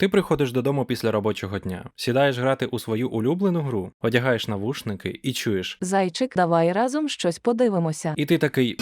Ти приходиш додому після робочого дня, сідаєш грати у свою улюблену гру, одягаєш навушники і чуєш. Зайчик, давай разом щось подивимося. І ти такий.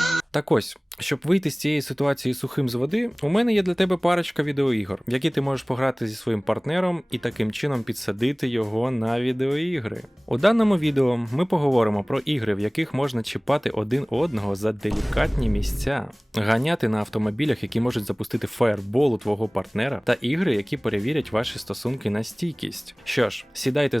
Так ось, щоб вийти з цієї ситуації сухим з води, у мене є для тебе парочка відеоігор, в які ти можеш пограти зі своїм партнером і таким чином підсадити його на відеоігри. У даному відео ми поговоримо про ігри, в яких можна чіпати один одного за делікатні місця, ганяти на автомобілях, які можуть запустити фаєрбол у твого партнера, та ігри, які перевірять ваші стосунки на стійкість. Що ж, сідайте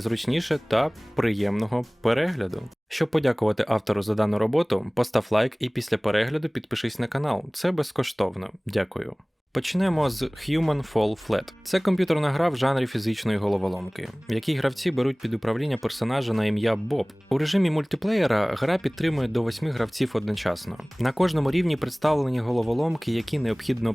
зручніше та приємного перегляду. Щоб подякувати автору за дану роботу, постав лайк і після перегляду підпишись на канал. Це безкоштовно. Дякую. Почнемо з Human Fall Flat. Це комп'ютерна гра в жанрі фізичної головоломки, в якій гравці беруть під управління персонажа на ім'я Боб. У режимі мультиплеєра гра підтримує до 8 гравців одночасно. На кожному рівні представлені головоломки, які необхідно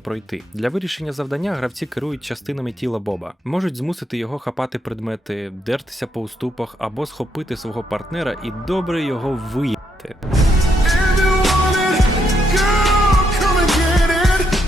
пройти. Для вирішення завдання гравці керують частинами тіла Боба, можуть змусити його хапати предмети, дертися по уступах або схопити свого партнера і добре його виїти.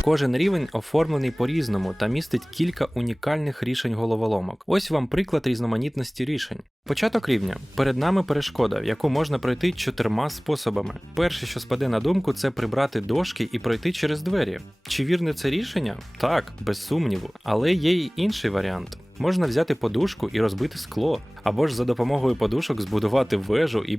Кожен рівень оформлений по-різному та містить кілька унікальних рішень головоломок. Ось вам приклад різноманітності рішень. Початок рівня. Перед нами перешкода, яку можна пройти чотирма способами. Перше, що спаде на думку, це прибрати дошки і пройти через двері. Чи вірне це рішення? Так, без сумніву. Але є й інший варіант. Можна взяти подушку і розбити скло, або ж за допомогою подушок збудувати вежу і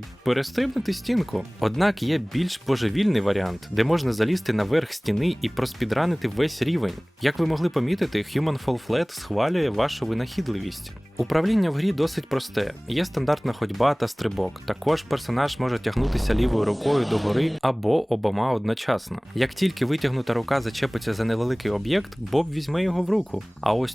перестрибнути стінку. Однак є більш божевільний варіант, де можна залізти наверх стіни і проспідранити весь рівень. Як ви могли помітити, Human Fall Flat схвалює вашу винахідливість. Управління в грі досить просте, є стандартна ходьба та стрибок. Також персонаж може тягнутися лівою рукою догори або обома одночасно. Як тільки витягнута рука зачепиться за невеликий об'єкт, Боб візьме його в руку, а ось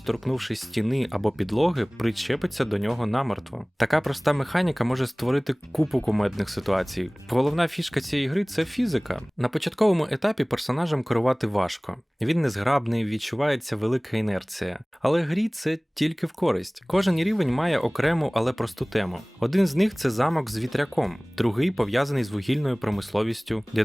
торкнувшись стіни або підлоги, причепиться до нього намертво. Така проста механіка може створити купу кумедних ситуацій. Головна фішка цієї гри це фізика. На початковому етапі персонажем керувати важко. Він незграбний, відчувається велика інерція. Але грі це тільки в користь. Кожен рівень має окрему, але просту тему. Один з них це замок з вітряком, другий пов'язаний з вугільною промисловістю, де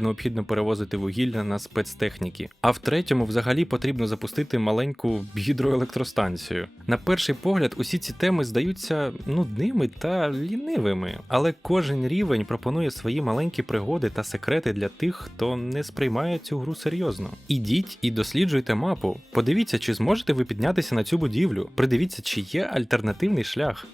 необхідно перевозити вугілля на спецтехніки. А в третьому взагалі потрібно запустити маленьку гідроелектростанцію. На перший погляд, усі ці теми здаються нудними та лінивими, але кожен рівень пропонує свої маленькі пригоди та секрети для тих, хто не сприймає цю гру серйозно. Ідіть і досліджуйте мапу. Подивіться, чи зможете ви піднятися на цю будівлю. Придивіться, чи є альтернативний шлях.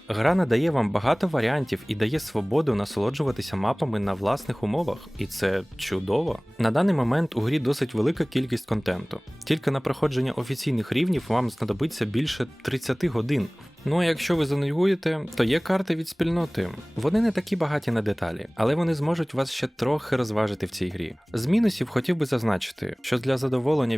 Гра надає вам багато варіантів і дає свободу насолоджуватися мапами на власних умовах, і це чудово. На даний момент у грі досить велика кількість контенту. Тільки на проходження офіційних рівнів вам знадобиться більше 30 годин. Ну а якщо ви занудьгуєте, то є карти від спільноти. Вони не такі багаті на деталі, але вони зможуть вас ще трохи розважити в цій грі. З мінусів хотів би зазначити, що для задоволення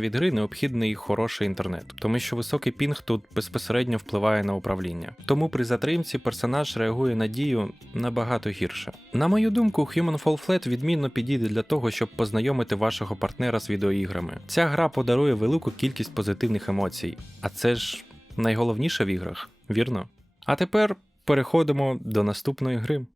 від гри необхідний хороший інтернет, тому що високий пінг тут безпосередньо впливає на управління. Тому при затримці персонаж реагує на дію набагато гірше. На мою думку, Human Fall Flat відмінно підійде для того, щоб познайомити вашого партнера з відеоіграми. Ця гра подарує велику кількість позитивних емоцій, а це ж найголовніше в іграх. Вірно? А тепер переходимо до наступної гри.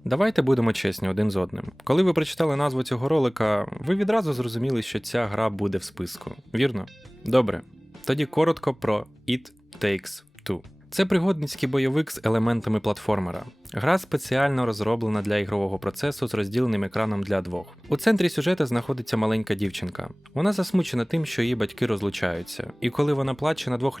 Давайте будемо чесні один з одним. Коли ви прочитали назву цього ролика, ви відразу зрозуміли, що ця гра буде в списку. Вірно? Добре. Тоді коротко про It Takes Two. Це пригодницький бойовик з елементами платформера. Гра спеціально розроблена для ігрового процесу з розділеним екраном для двох. У центрі сюжету знаходиться маленька дівчинка. Вона засмучена тим, що її батьки розлучаються, і коли вона плаче на двох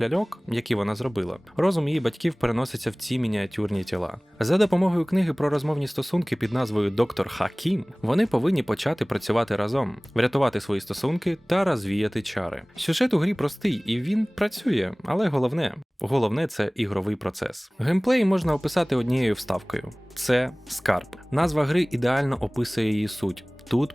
ляльок, які вона зробила, розум її батьків переноситься в ці мініатюрні тіла. За допомогою книги про розмовні стосунки під назвою Доктор Хакім вони повинні почати працювати разом, врятувати свої стосунки та розвіяти чари. Сюжет у грі простий і він працює, але головне. Головне це ігровий процес. Геймплей можна описати однією вставкою: це скарб. Назва гри ідеально описує її суть. Тут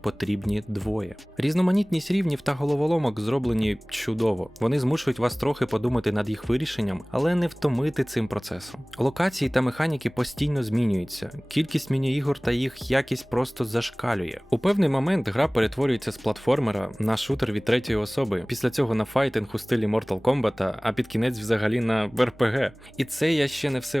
потрібні двоє. Різноманітність рівнів та головоломок зроблені чудово. Вони змушують вас трохи подумати над їх вирішенням, але не втомити цим процесом. Локації та механіки постійно змінюються. Кількість міні-ігор та їх якість просто зашкалює. У певний момент гра перетворюється з платформера на шутер від третьої особи. Після цього на файтинг у стилі Mortal Kombat, а під кінець взагалі на РПГ. І це я ще не все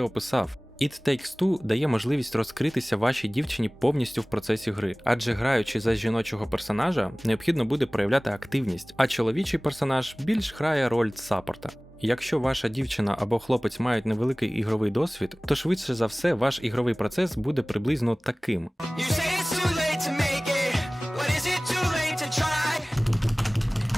описав. It Takes Two дає можливість розкритися вашій дівчині повністю в процесі гри, адже граючи за жіночого персонажа, необхідно буде проявляти активність, а чоловічий персонаж більш грає роль саппорта. Якщо ваша дівчина або хлопець мають невеликий ігровий досвід, то швидше за все ваш ігровий процес буде приблизно таким.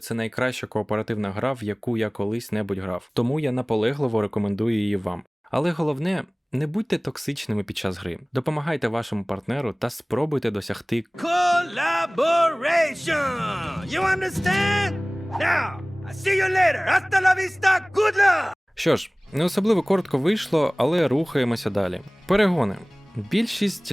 Це найкраща кооперативна гра, в яку я колись-небудь грав, тому я наполегливо рекомендую її вам. Але головне, не будьте токсичними під час гри, допомагайте вашому партнеру та спробуйте досягти Collaboration! You understand? Now, I see you later. Hasta la vista. Good luck! Що ж, не особливо коротко вийшло, але рухаємося далі. Перегони. Більшість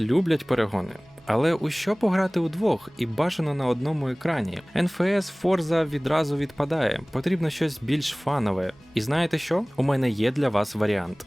люблять перегони. Але у що пограти удвох і бажано на одному екрані? NFS Forza відразу відпадає, потрібно щось більш фанове. І знаєте що? У мене є для вас варіант.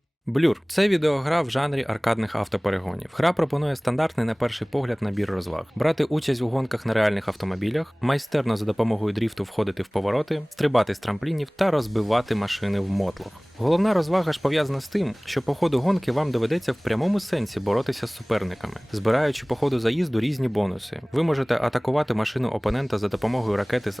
Блюр це відеогра в жанрі аркадних автоперегонів. Гра пропонує стандартний на перший погляд набір розваг: брати участь у гонках на реальних автомобілях, майстерно за допомогою дріфту входити в повороти, стрибати з трамплінів та розбивати машини в мотлох. Головна розвага ж пов'язана з тим, що по ходу гонки вам доведеться в прямому сенсі боротися з суперниками, збираючи по ходу заїзду різні бонуси. Ви можете атакувати машину опонента за допомогою ракети з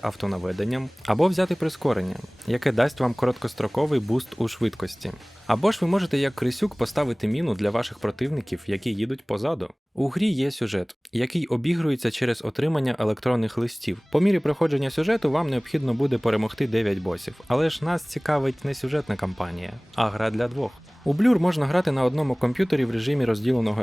автонаведенням, або взяти прискорення, яке дасть вам короткостроковий буст у швидкості. Або ж ви можете як крисюк поставити міну для ваших противників, які їдуть позаду. У грі є сюжет, який обігрується через отримання електронних листів. По мірі проходження сюжету вам необхідно буде перемогти 9 босів, але ж нас цікавить не сюжетна кампанія, а гра для двох. У Blur можна грати на одному комп'ютері в режимі розділеного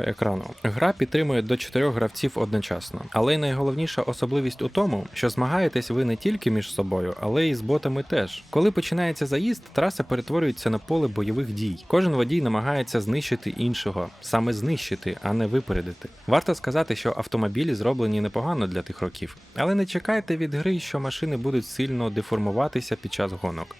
екрану. Гра підтримує до 4 гравців одночасно, але й найголовніша особливість у тому, що змагаєтесь ви не тільки між собою, але й з ботами теж. Коли починається заїзд, траса перетворюється на поле бойових дій. Кожен водій намагається знищити іншого, саме знищити, а не випередити. Варто сказати, що автомобілі зроблені непогано для тих років, але не чекайте від гри, що машини будуть сильно деформуватися під час гонок.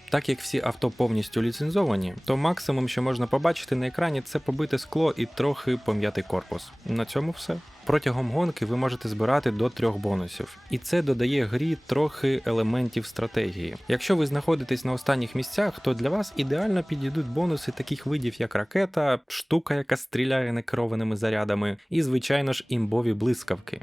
Так як всі авто повністю ліцензовані, то максимум, що можна побачити на екрані, це побите скло і трохи пом'ятий корпус. На цьому все. Протягом гонки ви можете збирати до трьох бонусів, і це додає грі трохи елементів стратегії. Якщо ви знаходитесь на останніх місцях, то для вас ідеально підійдуть бонуси таких видів, як ракета, штука, яка стріляє некерованими зарядами, і, звичайно ж, імбові блискавки,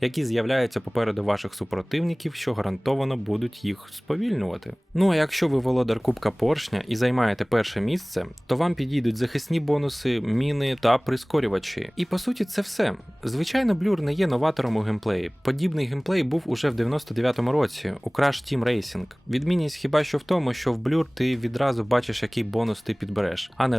які з'являються попереду ваших супротивників, що гарантовано будуть їх сповільнювати. Ну а якщо ви володар Кубка Поршня і займаєте перше місце, то вам підійдуть захисні бонуси, міни та прискорювачі. І по суті, це все. Звичайно, Blur не є новатором у геймплеї. Подібний геймплей був уже в 99-му році у Crash Team Racing. Відмінність хіба що в тому, що в Blur ти відразу бачиш, який бонус ти підбереш, а не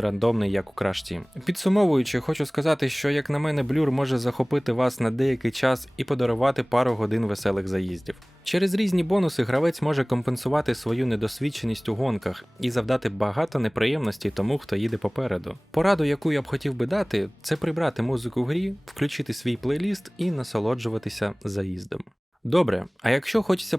рандомний, як у Crash Team. Підсумовуючи, хочу сказати, що як на мене, Blur може захопити вас на деякий час і подарувати пару годин веселих заїздів. Через різні бонуси гравець може компенсувати свою недосвідченість у гонках і завдати багато неприємностей тому, хто їде попереду. Пораду, яку я б хотів би дати, це прибрати музику в грі, включити свій плейліст і насолоджуватися заїздом. Добре, а якщо хочеться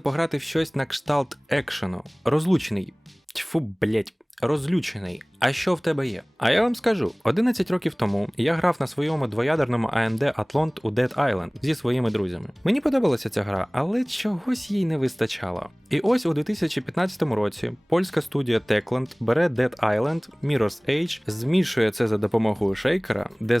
пограти в щось на кшталт екшену, розлучений, тьфу, блять, розлючений. А що в тебе є? А я вам скажу: 11 років тому я грав на своєму двоядерному AMD Athlon у Dead Island зі своїми друзями. Мені подобалася ця гра, але чогось їй не вистачало. І ось у 2015 році польська студія Techland бере Dead Island, Mirror's Age, змішує це за допомогою шейкера, де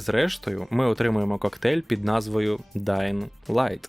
зрештою ми отримуємо коктейль під назвою Dying Light.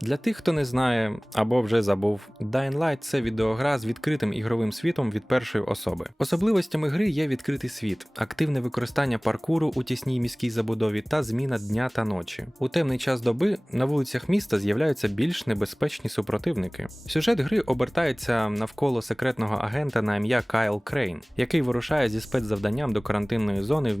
Для тих, хто не знає або вже забув, Dying Light – це відеогра з відкритим ігровим світом від першої особи. Особливостями гри є відкритий світ, активне використання паркуру у тісній міській забудові та зміна дня та ночі. У темний час доби на вулицях міста з'являються більш небезпечні супротивники. Сюжет гри обертається навколо секретного агента на ім'я Кайл Крейн, який вирушає зі спецзавданням до карантинної зони в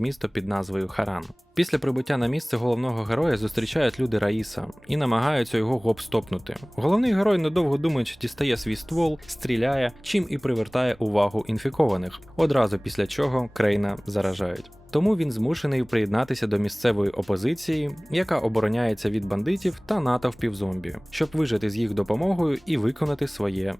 місто під назвою Харан. Після прибуття на місце головного героя зустрічають люди Раїса і намагаються його гоп-стопнути. Головний герой, недовго думаючи, дістає свій ствол, стріляє, чим і привертає увагу інфікованих, одразу після чого Крейна заражають. Тому він змушений приєднатися до місцевої опозиції, яка обороняється від бандитів та натовпів зомбі, щоб вижити з їх допомогою і виконати своє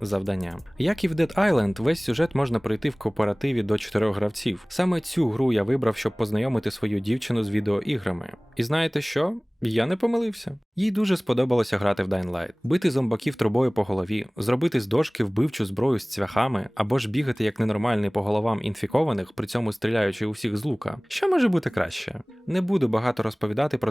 завдання. Як і в Dead Island, весь сюжет можна пройти в кооперативі до чотирьох гравців. Саме цю гру я вибрав, щоб познайомити свою дівчину з відеоіграми. І знаєте що? Я не помилився. Їй дуже сподобалося грати в Dying Light. бити зомбаків трубою по голові, зробити з дошки вбивчу зброю з цвяхами, або ж бігати як ненормальний по головам інфікованих, при цьому стріляючи у всіх з лука. Що може бути краще? Не буду багато розповідати про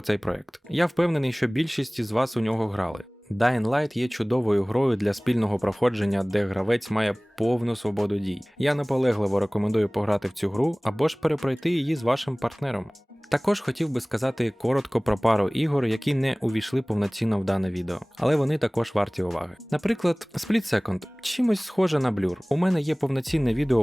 цей проект. Я впевнений, що більшість із вас у нього грали. Dying Light є чудовою грою для спільного проходження, де гравець має повну свободу дій. Я наполегливо рекомендую пограти в цю гру або ж перепройти її з вашим партнером. Також хотів би сказати коротко про пару ігор, які не увійшли повноцінно в дане відео, але вони також варті уваги. Наприклад, Split Second чимось схоже на Blur. У мене є повноцінне відео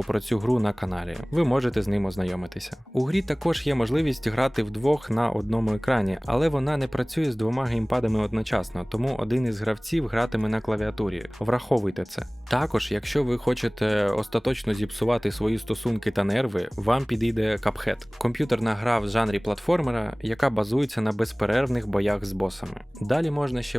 про цю гру на каналі. Ви можете з ним ознайомитися. У грі також є можливість грати вдвох на одному екрані, але вона не працює з двома геймпадами одночасно, тому один із гравців гратиме на клавіатурі. Враховуйте це. Також, якщо ви хочете остаточно зіпсувати свої стосунки та нерви, вам підійде Cuphead – комп'ютерна гра в жанрі платформера, яка базується на безперервних боях з босами. Далі можна ще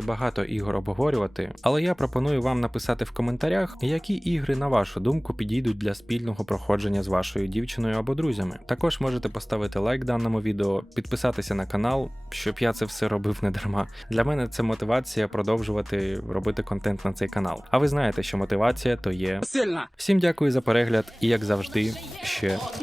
багато ігор обговорювати, але я пропоную вам написати в коментарях, які ігри, на вашу думку, підійдуть для спільного проходження з вашою дівчиною або друзями. Також можете поставити лайк даному відео, підписатися на канал, щоб я це все робив не дарма. Для мене це мотивація продовжувати робити контент на цей канал. А ви знаєте, що мотивація то є. Сильно. Всім дякую за перегляд і як завжди, ще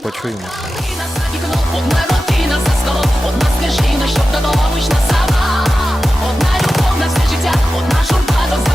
почуємося причина за столом, одна стежина, що вдавала вична сама, одна любов на все життя, одна журба до забуття